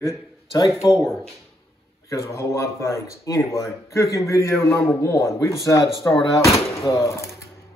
Good. Take four because of a whole lot of things. Anyway, cooking video number one. We decided to start out with uh,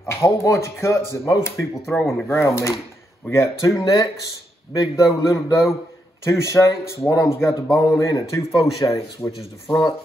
a whole bunch of cuts that most people throw in the ground meat. We got two necks, big doe, little doe, two shanks. One of them's got the bone in and two faux shanks, which is the front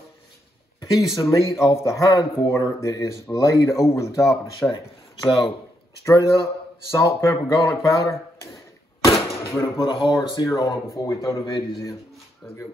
piece of meat off the hind quarter that is laid over the top of the shank. So straight up, salt, pepper, garlic powder. We're gonna put a hard sear on it before we throw the veggies in. Let's go.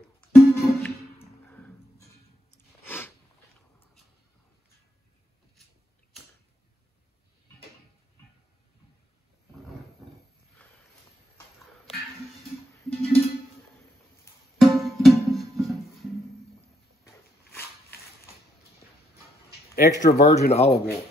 Extra virgin olive oil.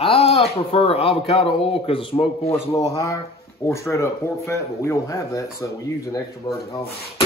I prefer avocado oil because the smoke point's a little higher or straight up pork fat, but we don't have that, so we use an extra virgin olive.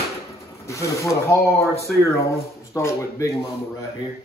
We're gonna put a hard sear on. We'll start with Big Mama right here.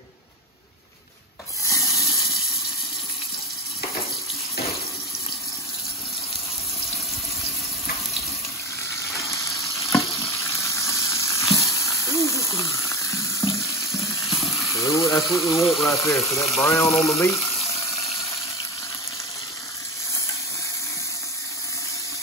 That's what we want right there. So that brown on the meat.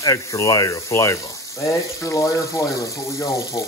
Extra layer of flavor. Extra layer of flavor. That's what we're going for.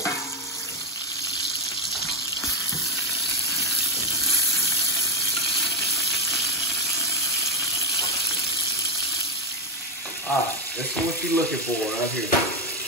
Ah, this is what you're looking for right here.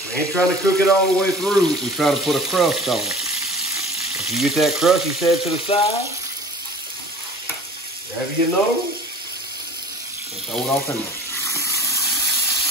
We ain't trying to cook it all the way through. We try to put a crust on it. If you get that crust, you set it to the side. Grab your nose. And throw it off in there.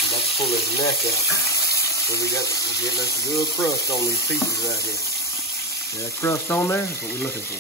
I'm about to pull his neck out. So we got, we're getting us a good crust on these pieces right here. See that crust on there? That's what we're looking for.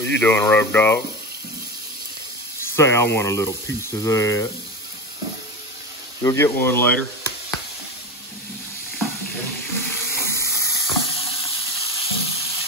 What you doing, Road Dog? Say I want a little piece of that. You'll get one later.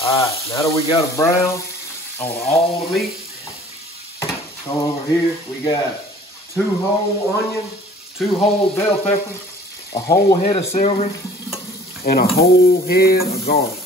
All right, now that we got a brown on all the meat, come over here, we got two whole onions, two whole bell peppers, a whole head of celery, and a whole head of garlic.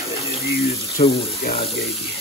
And just use the tool that God gave you.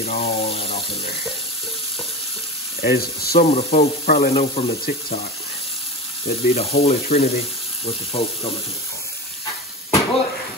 Get all that off in there. As some of the folks probably know from the TikTok, that'd be the Holy Trinity with the folks coming to the farm. But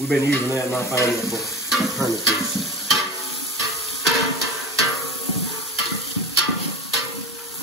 we've been using that in my family for eternity.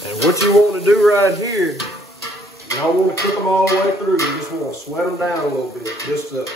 And what you want to do right here, you don't want to cook them all the way through. You just want to sweat them down a little bit just to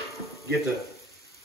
get the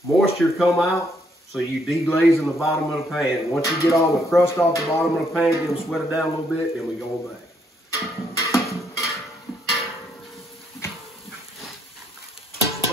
moisture come out so you deglaze in the bottom of the pan. Once you get all the crust off the bottom of the pan, get them sweated down a little bit, then we go back.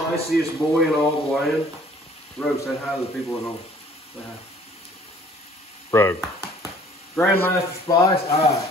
Spiciest boy in all the land. Rose, say hi to the people at home. Say hi. Road. Grandmaster Spice, all right.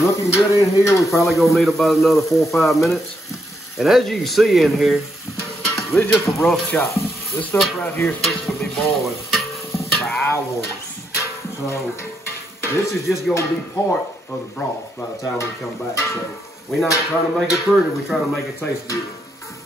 Looking good in here. We're probably gonna need about another four or five minutes. And as you can see in here, this is just a rough chop. This stuff right here is supposed to be boiling for hours. So this is just gonna be part of the broth by the time we come back. So we're not trying to make it pretty, we're trying to make it taste good.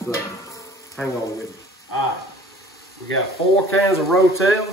So hang on with me. All right, we got four cans of Rotel.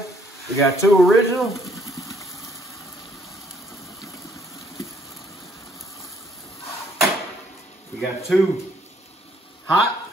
We got two original. We got two hot.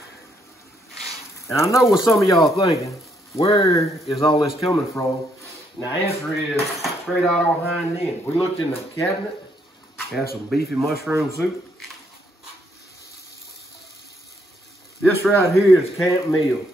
And I know what some of y'all thinking. Where is all this coming from? The answer is straight out our hind end. We looked in the cabinet, have some beefy mushroom soup. This right here is camp meal.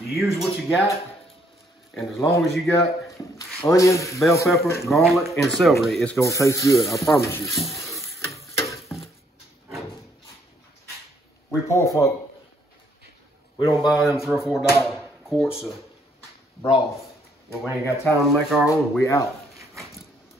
You use what you got, and as long as you got onion, bell pepper, garlic, and celery, it's gonna taste good, I promise you. We poor folk, we don't buy them three or four dollar quarts of broth. When we ain't got time to make our own, we out.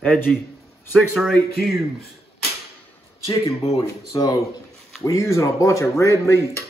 You six or eight cubes chicken bouillon. So we using a bunch of red meat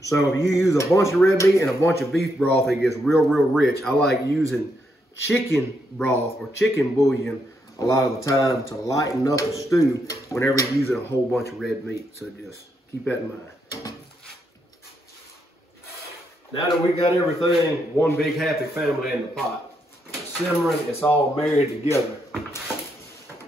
So if you use a bunch of red meat and a bunch of beef broth, it gets real, real rich. I like using chicken broth or chicken bouillon a lot of the time to lighten up a stew whenever you're using a whole bunch of red meat. So just keep that in mind. Now that we got everything, one big happy family in the pot, simmering, it's all married together.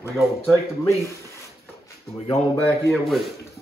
We're gonna take the meat and we're going back in with it.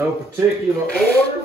No particular order.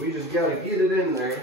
We just gotta get it in there.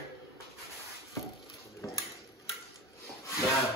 Now,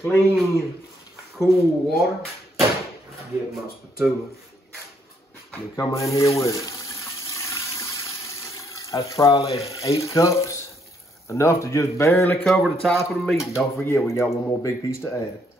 clean, cool water. Get my spatula. We're coming in here with it. That's probably eight cups. Enough to just barely cover the top of the meat. And don't forget, we got one more big piece to add.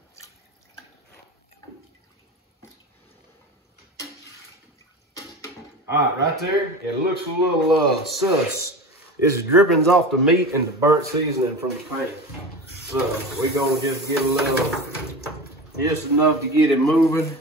All right, right there, it looks a little uh, sus. It's drippings off the meat and the burnt seasoning from the pan. So we're gonna just get a little, just enough to get it moving.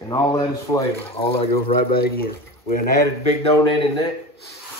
And all that is flavor. All that goes right back in. We done added big donut in that.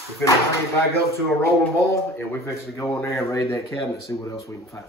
We're gonna bring it back up to a rolling ball and we're fixing to go in there and raid that cabinet see what else we can find.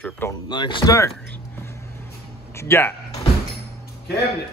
Tripped on the nice stairs. What you got? Cabinet.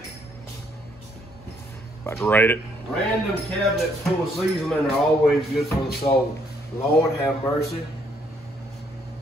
About to rate it. Random cabinets full of seasoning are always good for the soul. Lord have mercy.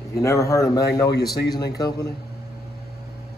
If you never heard of Magnolia Seasoning Company,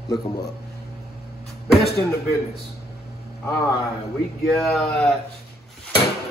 look them up. Best in the business. All right, we got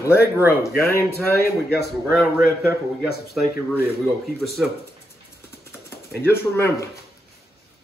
leg row, game time. We got some ground red pepper. We got some stinky rib. We're going to keep it simple. And just remember,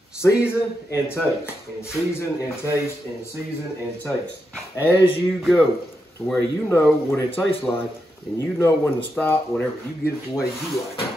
season and taste, and season and taste, and season and taste. As you go to where you know what it tastes like, and you know when to stop whenever you get it the way you like it.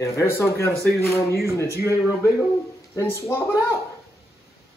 And if there's some kind of seasoning I'm using that you ain't real big on, then swap it out.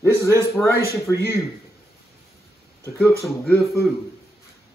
This is inspiration for you to cook some good food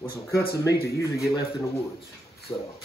with some cuts of meat that usually get left in the woods. So,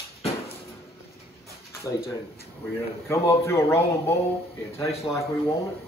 stay tuned. We're gonna come up to a rolling boil. It tastes like we want it.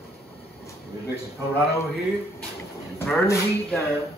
We're fixing to put right over here and turn the heat down.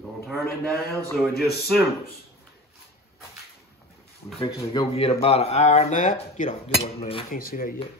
We're gonna turn it down so it just simmers. We're fixing to go get about an hour nap. Get off, get off, man. I can't see that yet.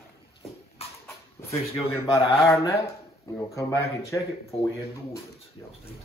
We're fixing to go get about an hour nap. We're gonna come back and check it before we head to the woods. Y'all stay tuned.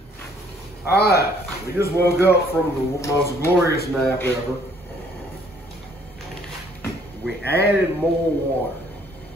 All right, we just woke up from the most glorious nap ever. We added more water.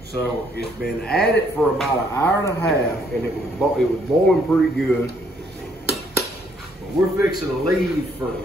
So it's been added for about an hour and a half, and it was it was boiling pretty good. But we're fixing to leave for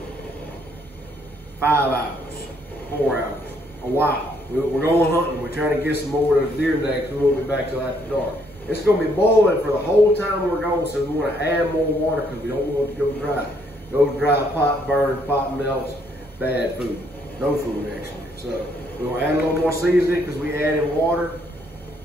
five hours, four hours, a while. We- We're going hunting. We're trying to get some more of those deer necks. We won't be back till after dark. It's going to be boiling for the whole time we're going, so we want to add more water because we don't want it to go dry. Go dry, pot burns, pot melts, bad food. No food, actually. So we're going to add a little more seasoning because we added water.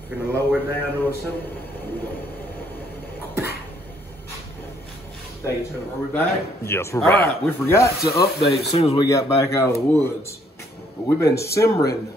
We're going to lower it down to a simple. Stay tuned. Are we back? Yes, we're All back. right, we forgot to update as soon as we got back out of the woods. But we've been simmering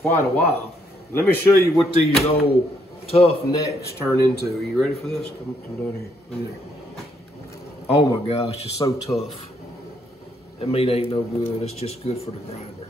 quite a while. Let me show you what these old tough necks turn into. Are you ready for this? Come, come down here. Come here. Oh my gosh, it's so tough. That meat ain't no good. It's just good for the grinder.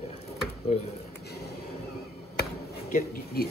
Yeah, look at that. Uh, get, get, get.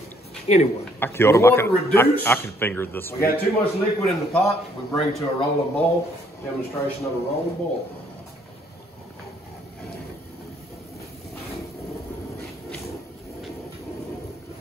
Anyway, I killed we him. I can, to reduce. I, I can finger this. We got too much liquid in the pot. We bring to a rolling boil. Demonstration of a rolling boil.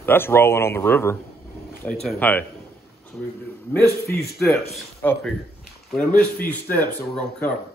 That's rolling on the river. Stay tuned. Hey, So we've missed a few steps up here. We done missed a few steps that we're gonna cover.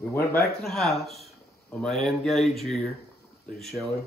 We went back to the house. On my man Gage here. Please show him.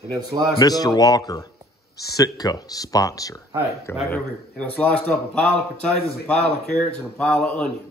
He done sliced Mr. up. Walker, Sitka sponsor. Hey, Go back ahead. over here. And I sliced up a pile of potatoes, a pile of carrots, and a pile of onion.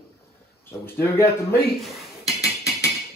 So we still got the meat,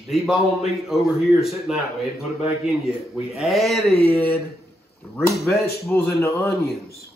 deboned meat over here sitting out. We hadn't put it back in yet. We added the root vegetables and the onions.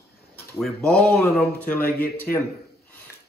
We're boiling them till they get tender.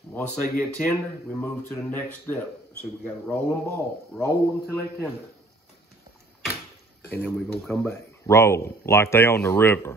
Once they get tender, we move to the next step. So we got to roll them ball, roll them till they tender. And then we're going to come back. roll like they on the river.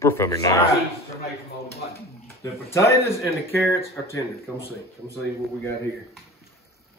Perfume me now. The potatoes and the carrots are tender. Come see. Come see what we got here.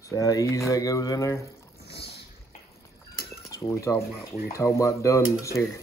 See how easy that goes in there? That's what we're talking about. We're talking about doneness here.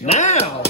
Now,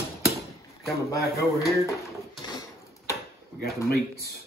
coming back over here, we got the meats.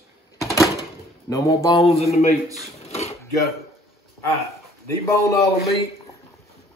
No more bones in the meats. Go. All right, debone all the meat.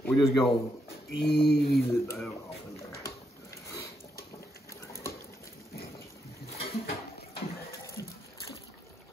We just gonna ease it down off in there.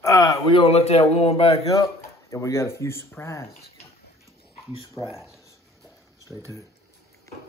All right, we're gonna let that warm back up, and we got a few surprises. A few surprises. Stay tuned.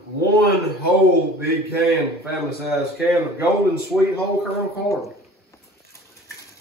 One whole big can, family size can of golden sweet whole kernel corn.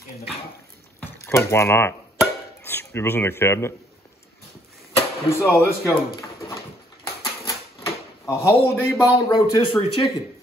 In the pot. Cause why not? It was in the cabinet. We saw this coming. A whole deboned rotisserie chicken.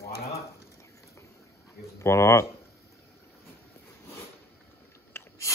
Why not? Why not?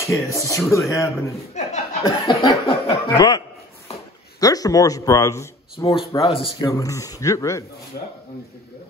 Yes, it's really happening. But there's some more surprises. Some more surprises coming. Mm-hmm. Get ready.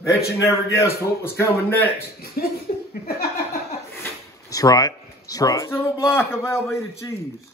Bet you never guessed what was coming next. That's right. That's right. Most of a block of Velveeta cheese.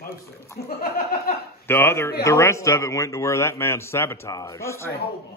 Most of it. The other, the rest of it went to where that man sabotaged. Most of the whole one.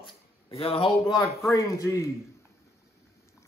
I got a whole block of cream cheese.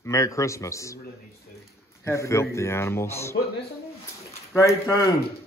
Merry Christmas. It really needs to. Happy New Filthy Year. Are we animals. putting this in there? Stay tuned.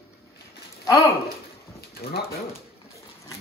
Oh, We're not doing it.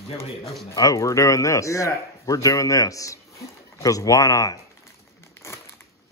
Go ahead, open that. Oh, we're doing this. yeah. We're doing this. Cause why not?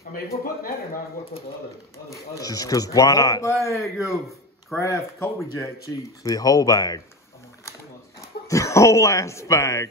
I mean, if we're putting that in, might as well put the other, other, other. Just other- cause why not? Whole bag of Kraft Colby Jack cheese. The whole bag. The whole ass bag.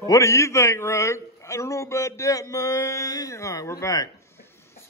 What do you think, Rogue? I don't know about that, man. All right, we're back.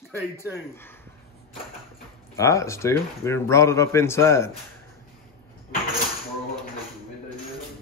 Stay tuned. All right, stew. We brought it up inside.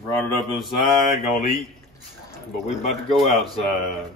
Brought it up inside, gonna eat. But we about to go outside.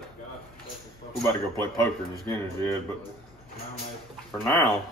We about to go play poker in the Skinner shed, but for now,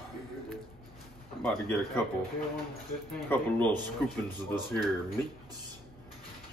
I'm about to get a couple, couple little scoopings of this here meats.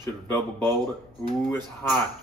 Should have double bowled it. Ooh, it's hot.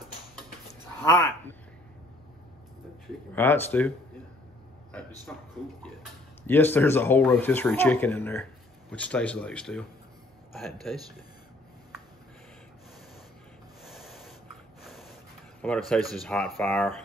It's hot. All right, stew. Yeah. It's not cooked yet. Yes, there's a whole rotisserie chicken in there, which tastes like stew. I hadn't tasted it. I'm gonna taste this hot fire.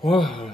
Whoa.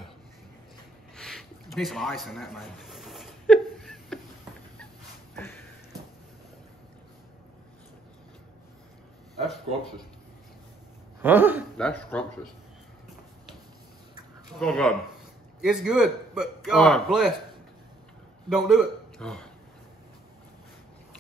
Need some ice in that, man. Scrumptious. Huh? That's scrumptious. So good. It's good, but God Oh. bless. Don't do it.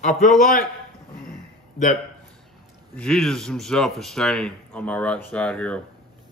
I feel like that Jesus himself is standing on my right side here,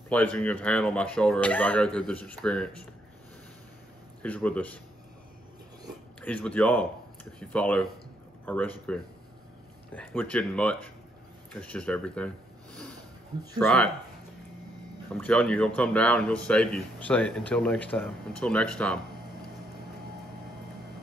placing his hand on my shoulder as I go through this experience. He's with us. He's with y'all if you follow our recipe, which isn't much. It's just everything. Try it. I'm telling you, he'll come down and he'll save you. Say it until next time. Until next time,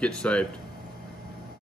get saved.